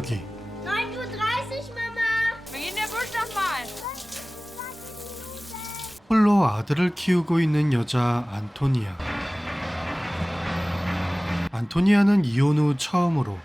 여기 9.30 Uhr, Mama. Wir gehen in der Busch nochmal. 홀로 아들을 키우고 있는 여자 안토니아. 안토니아는 이혼 후 처음으로.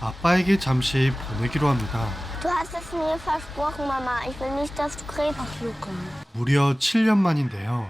아빠에게 잠시 보내기로 합니다. Du hast es mir versprochen, Mama. Ich will nicht, dass du Krebs hast. Luca. 무려 7년 만인데요.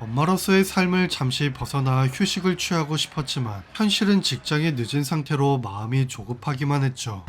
엄마로서의 삶을 잠시 벗어나 휴식을 취하고 싶었지만 현실은 직장에 늦은 상태로 마음이 조급하기만 했죠.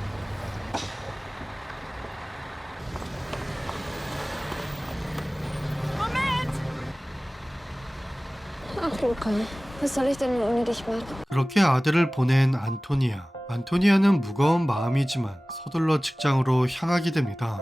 그렇게 아들을 보낸 안토니아. 안토니아는 무거운 마음이지만 서둘러 직장으로 향하게 됩니다.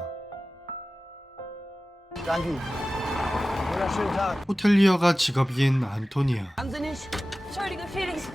호텔리어가 직업인 안토니아.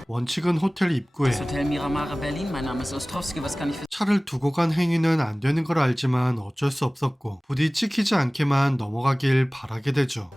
원칙은 호텔 입구에 Das Hotel Miramare Berlin, mein Name ist Ostrowski, was kann ich für 차를 두고 간 행위는 안 되는 걸 알지만 어쩔 수 없었고 부디 찍히지 않게만 넘어가길 바라게 되죠.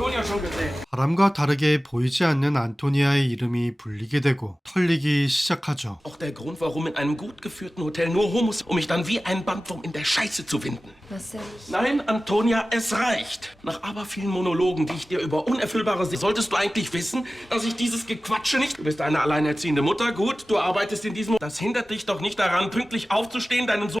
바람과 다르게 보이지 않는 안토니아의 이름이 불리게 되고 털리기 시작하죠. Auch der Grund, warum in einem gut geführten Hotel nur Homos, um mich dann wie ein Bandwurm in der Scheiße zu finden. Was denn? Nein, Antonia, es reicht. Nach aber vielen Monologen, die ich dir über unerfüllbare Se solltest du eigentlich wissen, dass ich dieses Gequatsche nicht. Du bist eine alleinerziehende Mutter, gut, du arbeitest in diesem. Das hindert dich doch nicht daran, pünktlich aufzustehen, deinen Sohn.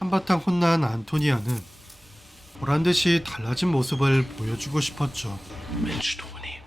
한바탕 혼난 안토니아는 보란 듯이 달라진 모습을 보여주고 싶었죠. Mensch, Toni.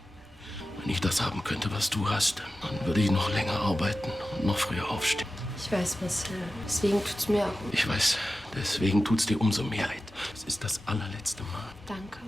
Wenn ich das haben könnte, was du hast, dann würde ich noch länger arbeiten und noch früher aufstehen. Ich weiß, Marcel. Deswegen tut's mir auch. Ich weiß, deswegen tut's dir umso mehr leid. Es ist das allerletzte Mal. Danke.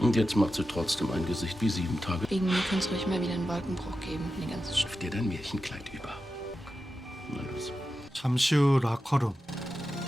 Und jetzt macht sie trotzdem ein Gesicht wie sieben Tage. Wegen mir könnte es ruhig mal wieder einen Wolkenbruch geben. Die ganze Sch Wirf dir dein Märchenkleid über. Na los. 잠시 후 라커룸.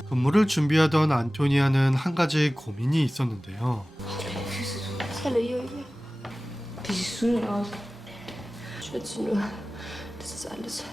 근무를 준비하던 안토니아는 한 가지 고민이 있었는데요. Alles.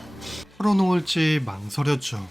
털어놓을지 망설였죠.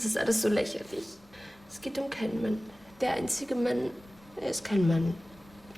Es ist alles so lächerlich. Es geht um keinen Mann. Der einzige Mann, er ist kein Mann.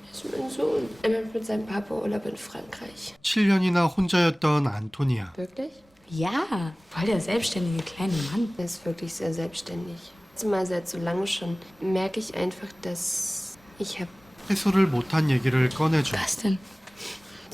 Er ist mein Sohn. Er macht mit seinem Papa Urlaub in Frankreich. 7년이나 혼자였던 안토니아. Wirklich? Ja, voll der selbstständige kleine Mann. Er ist wirklich sehr selbstständig. Zumal seit so lange schon merke ich einfach, dass ich habe 해소를 못한 얘기를 꺼내죠. Was denn?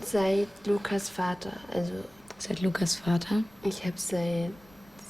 seit Lukas Vater, also Seit Lukas Vater? ich habe seit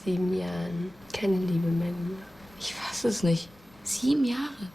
sieben Jahren keine Liebe mehr gemacht. Ich fass es nicht. Sieben Jahre.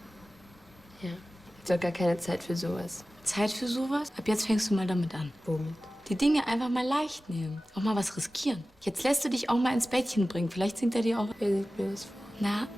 Ja. Jetzt auch gar keine Zeit für sowas. Zeit für sowas? Ab jetzt fängst du mal damit an. Womit? Die Dinge einfach mal leicht nehmen. Auch mal was riskieren. Jetzt lässt du dich auch mal ins Bettchen bringen. Vielleicht singt er dir auch. Wer sieht mir das vor? Na,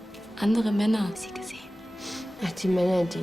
andere Männer. Sie gesehen. Ach, die Männer, die,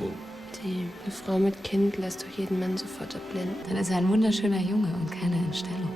die, eine Frau mit Kind lässt doch jeden Mann sofort erblenden. Dann ist er ein wunderschöner Junge und keine Entstellung.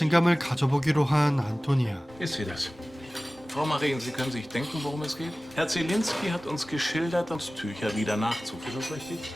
자신감을 가져보기로 한 안토니아. Ist sie das? Frau Marien, Sie können sich denken, worum es geht? Herr Zielinski hat uns geschildert, dass Tücher wieder Nachzug. Ist das richtig?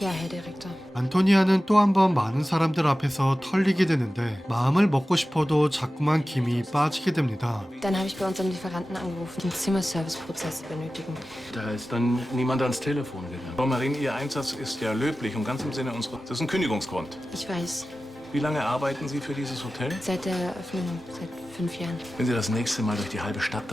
Ja, Herr Direktor. 안토니아는 또 한 번 많은 사람들 앞에서 털리게 되는데 마음을 먹고 싶어도 자꾸만 김이 빠지게 됩니다. Dann habe ich bei unserem Lieferanten angerufen, den Zimmerservice-Prozess benötigen. Da ist dann niemand ans Telefon gegangen. Frau Marien, Ihr Einsatz ist ja löblich und ganz im Sinne unserer... Das ist ein Kündigungsgrund. Ich weiß, Wie lange arbeiten Sie für dieses Hotel? seit der Eröffnung, seit fünf Jahren. Wenn Sie das nächste Mal durch die halbe Stadt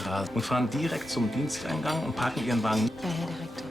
rasen und fahren direkt zum Diensteingang und parken Ihren Wagen. Ja, Herr Direktor.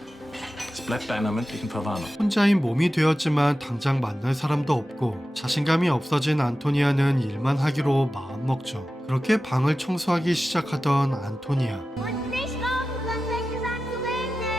Es bleibt bei einer mündlichen Verwarnung. 혼자인 몸이 되었지만 당장 만날 사람도 없고 자신감이 없어진 안토니아는 일만 하기로 마음먹죠. 그렇게 방을 청소하기 시작하던 안토니아.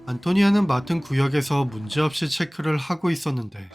안토니아는 맡은 구역에서 문제없이 체크를 하고 있었는데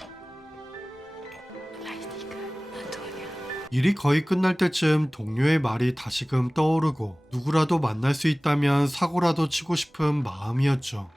일이 거의 끝날 때쯤 동료의 말이 다시금 떠오르고 누구라도 만날 수 있다면 사고라도 치고 싶은 마음이었죠.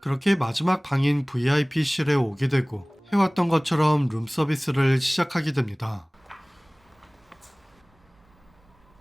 그렇게 마지막 방인 VIP실에 오게 되고 해왔던 것처럼 룸 서비스를 시작하게 됩니다.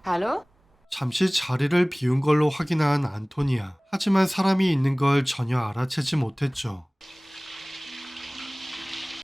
Hallo? 잠시 자리를 비운 걸로 확인한 안토니아. 하지만 사람이 있는 걸 전혀 알아채지 못했죠.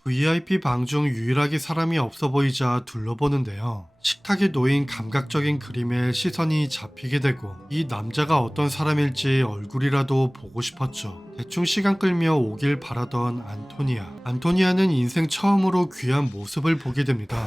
VIP 방 중 유일하게 사람이 없어 보이자 둘러보는데요. 식탁에 놓인 감각적인 그림에 시선이 잡히게 되고 이 남자가 어떤 사람일지 얼굴이라도 보고 싶었죠. 대충 시간 끌며 오길 바라던 안토니아. 안토니아는 인생 처음으로 귀한 모습을 보게 됩니다.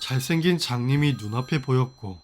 잘생긴 장님이 눈앞에 보였고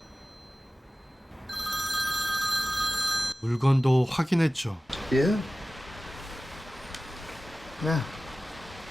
물건도 확인했죠. Ihr? Ja.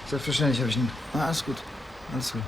Selbstverständlich habe ich einen. Ah, alles gut. Alles gut.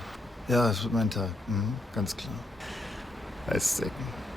Ja, es wird mein Tag. Mhm, ganz klar. Eiszecken.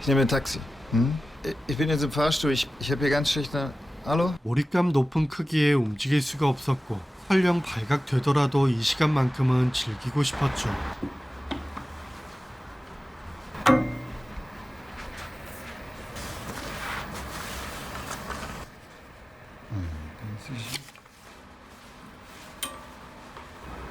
Ich nehme ein Taxi. Mhm? Ich- Ich bin jetzt im Fahrstuhl. Ich, ich habe hier ganz schlechte. Hallo? 몰입감 높은 크기에 움직일 수가 없었고 설령 발각되더라도 이 시간만큼은 즐기고 싶었죠.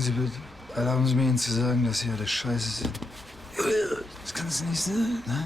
Sie bitte. Erlauben Sie mir Ihnen zu sagen, dass Sie alles scheiße sind. Das kann es nicht sein. Nein.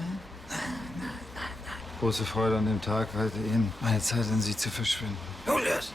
Nein, nein, nein, nein. Große Freude an dem Tag, halte Ihnen meine Zeit an Sie zu verschwinden. Julius!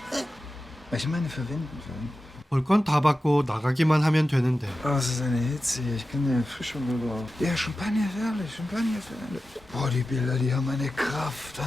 Ich meine, verwenden, verwenden. 볼 건 다 받고 나가기만 하면 되는데 Oh, es ist eine Hitze hier. Ich kann den Frischung gebrauchen. Ja, Champagner für alle. Champagner für alle. Boah, die Bilder, die haben eine Kraft.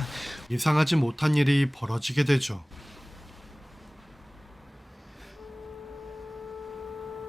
예상하지 못한 일이 벌어지게 되죠.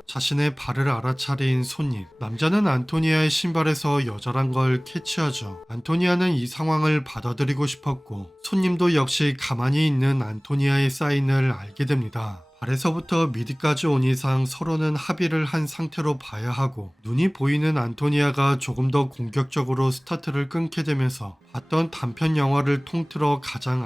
자신의 발을 알아차린 손님. 남자는 안토니아의 신발에서 여자란 걸 캐치하죠. 안토니아는 이 상황을 받아들이고 싶었고, 손님도 역시 가만히 있는 안토니아의 사인을 알게 됩니다. 발에서부터 미디까지 온 이상 서로는 합의를 한 상태로 봐야 하고 눈이 보이는 안토니아가 조금 더 공격적으로 스타트를 끊게 되면서 봤던 단편 영화를 통틀어 가장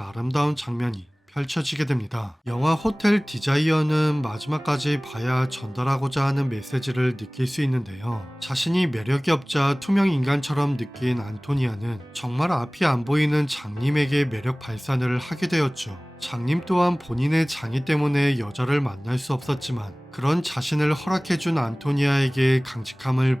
아름다운 장면이 펼쳐지게 됩니다. 영화 호텔 디자이어는 마지막까지 봐야 전달하고자 하는 메시지를 느낄 수 있는데요. 자신이 매력이 없자 투명 인간처럼 느낀 안토니아는 정말 앞이 안 보이는 장님에게 매력 발산을 하게 되었죠. 장님 또한 본인의 장애 때문에 여자를 만날 수 없었지만 그런 자신을 허락해준 안토니아에게 강직함을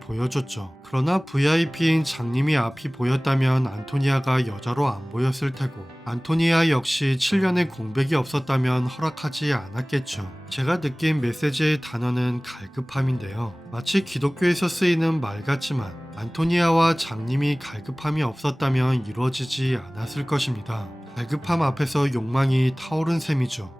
보여줬죠. 그러나 VIP인 장님이 앞이 보였다면 안토니아가 여자로 안 보였을 테고 안토니아 역시 7년의 공백이 없었다면 허락하지 않았겠죠. 제가 느낀 메시지의 단어는 갈급함인데요. 마치 기독교에서 쓰이는 말 같지만 안토니아와 장님이 갈급함이 없었다면 이루어지지 않았을 것입니다. 갈급함 앞에서 욕망이 타오른 셈이죠.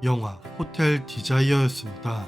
영화 호텔 디자이어였습니다.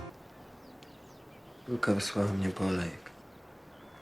Julka wysłała mnie po olejek.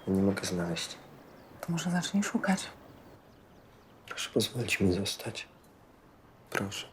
Nie mogę znaleźć. To może zacznij szukać. Proszę pozwolić mi zostać. Proszę.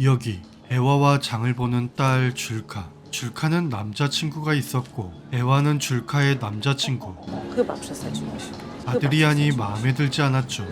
여기 에와와 장을 보는 딸 줄카. 줄카는 남자친구가 있었고 에와는 줄카의 남자친구. Chyba przesadziłeś. 아드리안이 마음에 들지 않았죠.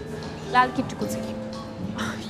Lalki czy kucyki?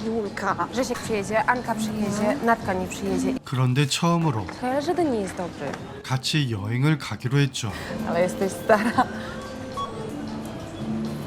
Julka. Grzesiek przyjedzie, Anka przyjedzie, Natka nie przyjedzie. 그런데 처음으로 Ale żaden nie jest dobry. 같이 여행을 가기로 했죠. Ale jesteś stara.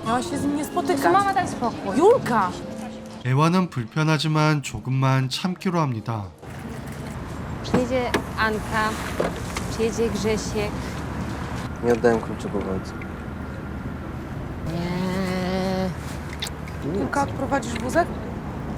Miałaś się z nim nie spotykać. Mama, daj spokój. Julka! 에와는 불편하지만 조금만 참기로 합니다. Przyjedzie Anka, przyjedzie Grzesiek. Nie oddałem kluczyków ojcu. Nie. Julka, odprowadzisz wózek?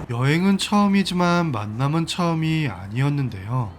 여행은 처음이지만 만남은 처음이 아니었는데요.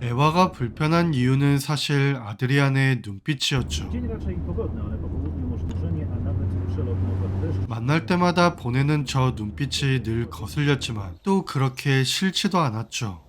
에와가 불편한 이유는 사실 아드리안의 눈빛이었죠. Dzień raczej pogodny, ale po południu może dużenie, a nawet przelot opad deszczu. 만날 때마다 보내는 저 눈빛이 늘 거슬렸지만 또 그렇게 싫지도 않았죠.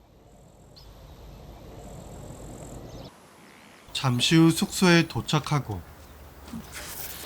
잠시 후 숙소에 도착하고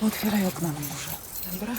Otwieraj okna na górze. Dobra?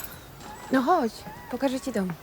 No chodź, pokażę ci dom.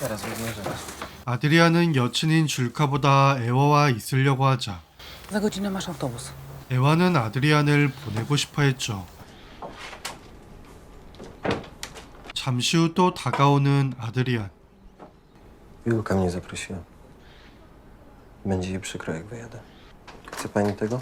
Teraz rozmawiamy. 아드리안은 여친인 줄카보다 에와와 있으려고 하자 Za godzinę masz autobus. 에와는 아드리안을 보내고 싶어 했죠. 잠시 후 또 다가오는 아드리안. Julka mnie zaprosiła. Będzie jej przykro, jak wyjadę. Chce pani tego?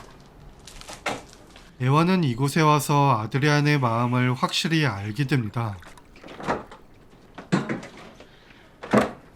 에와는 이곳에 와서 아드리안의 마음을 확실히 알게 됩니다.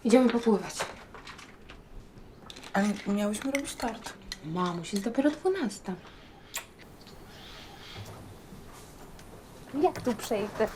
Idziemy popływać. Ale miałyśmy robić tort. Mamuś, jest dopiero 12. Jak tu przejdę?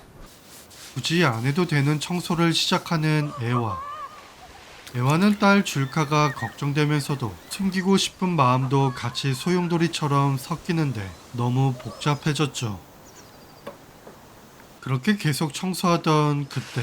굳이 안 해도 되는 청소를 시작하는 에와. 에와는 딸 줄카가 걱정되면서도 숨기고 싶은 마음도 같이 소용돌이처럼 섞이는데 너무 복잡해졌죠. 그렇게 계속 청소하던 그때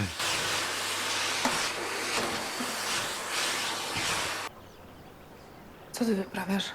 Co ty wyprawiasz?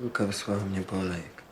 Luka wysłała mnie po olejek.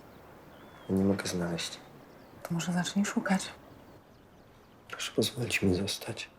Nie mogę znaleźć. To może zacznij szukać. Proszę pozwolić mi zostać.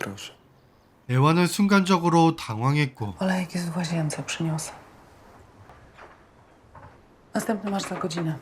Proszę. 에와는 순간적으로 당황했고 jest w łazience, przyniosę. Następny masz za godzinę.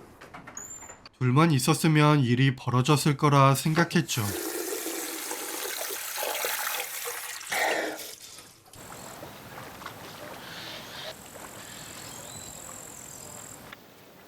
둘만 있었으면 일이 벌어졌을 거라 생각했죠.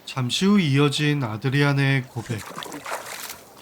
잠시 후 이어진 아드리안의 고백.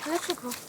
Dlaczego?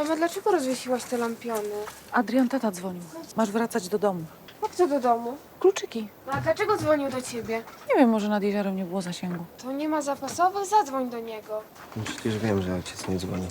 Mama, dlaczego rozwiesiłaś te lampiony? Adrian tata dzwonił. Masz wracać do domu. Jak to do domu? Kluczyki. No, a dlaczego dzwonił do ciebie? Nie wiem, może nad jeziorem nie było zasięgu. To nie ma zapasowych, zadzwoń do niego. No Przecież wiem, że ojciec nie dzwoni.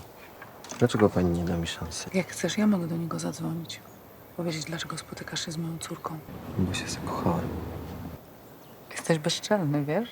Dlaczego pani nie da mi szansy? Jak chcesz, ja mogę do niego zadzwonić. Powiedzieć, dlaczego spotykasz się z moją córką. Bo się zakochałem. Jesteś bezczelny, wiesz?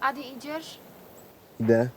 Adi, idziesz? Idę.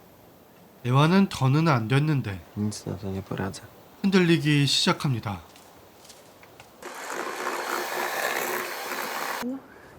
에와는 더는 안 됐는데 Nic na to nie poradzę. 흔들리기 시작합니다.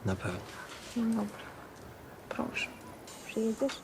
Na pewno. No dobra. Proszę. Przyjedziesz?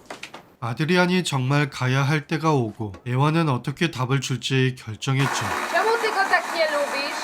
아드리안이 정말 가야 할 때가 오고 에와는 어떻게 답을 줄지 결정했죠. Czemu ty go tak nie lubisz?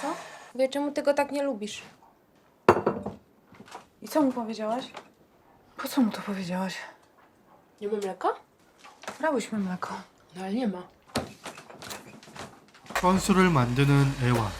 Co? Wie, czemu ty go tak nie lubisz? I co mu powiedziałaś? Po co mu to powiedziałaś? Nie ma mleka? Brałyśmy mleko. No ale nie ma. 건수를 만드는 에와.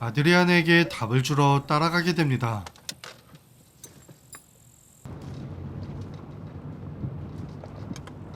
아드리안에게 답을 주러 따라가게 됩니다.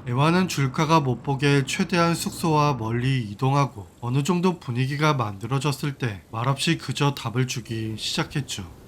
에와는 줄카가 못 보게 최대한 숙소와 멀리 이동하고 어느 정도 분위기가 만들어졌을 때 말없이 그저 답을 주기 시작했죠.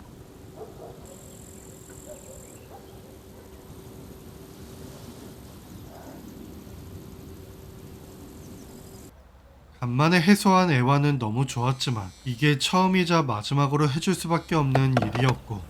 간만에 해소한 애와는 너무 좋았지만 이게 처음이자 마지막으로 해줄 수밖에 없는 일이었고.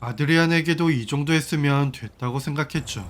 아드리안에게도 이 정도 했으면 됐다고 생각했죠.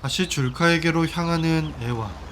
다시 줄카에게로 향하는 애와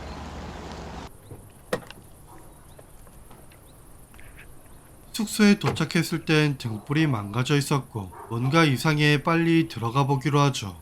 숙소에 도착했을 땐 등불이 망가져 있었고 뭔가 이상해 빨리 들어가 보기로 하죠.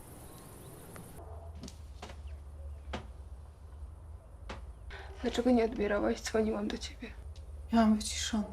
Dlaczego nie odbierałaś? Dzwoniłam do ciebie. Miałam wyciszony.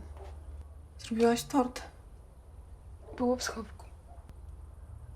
Zrobiłaś tort. Było w schowku.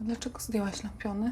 A Dlaczego zdjęłaś lampiony?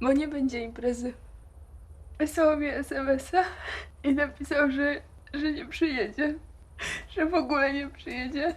Bo nie będzie imprezy. Wysłał mi SMS-a i napisał, że, że nie przyjedzie. Że w ogóle nie przyjedzie.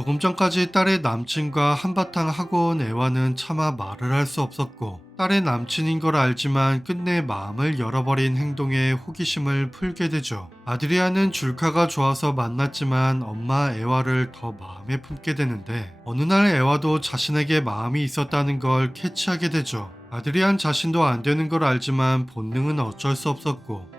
조금 전까지 딸의 남친과 한바탕 온 애와는 차마 말을 할 수 없었고 딸의 남친인 걸 알지만 끝내 마음을 열어버린 행동에 호기심을 풀게 되죠. 아드리아는 줄카가 좋아서 만났지만 엄마 애와를 더 마음에 품게 되는데 어느 날 애와도 자신에게 마음이 있었다는 걸 캐치하게 되죠. 아드리안 자신도 안 되는 걸 알지만 본능은 어쩔 수 없었고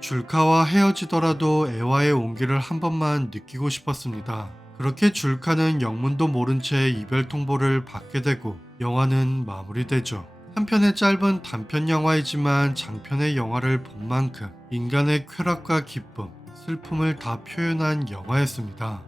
줄카와 헤어지더라도 애와의 온기를 한 번만 느끼고 싶었습니다. 그렇게 줄카는 영문도 모른 채 이별 통보를 받게 되고 영화는 마무리되죠. 한편의 짧은 단편 영화이지만 장편의 영화를 본 만큼 인간의 쾌락과 기쁨, 슬픔을 다 표현한 영화였습니다.